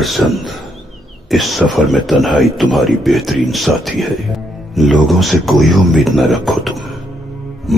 फर्जंद इस सफ़र में तन्हाई तुम्हारी बेहतरीन साथी है। लोगों से कोई उम्मीद न रखो तुम।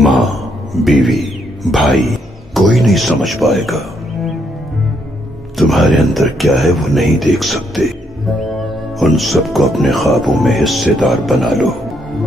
माँ, बीवी, भाई, कोई नहीं समझ पाएगा। तुम्हारे अंदर क्या है वो नहीं देख सकते। उन सबको अपने ख्वाबों में हिस्सेदार बना लो।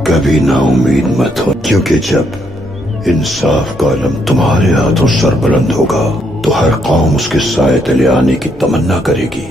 कभी ना उम्मीद मत हो, क्योंकि जब इंसाफ का आलम तुम्हारे हाथों सरबुलंद होगा तो हर कौम उसके साय तले आने की तमन्ना करेगी।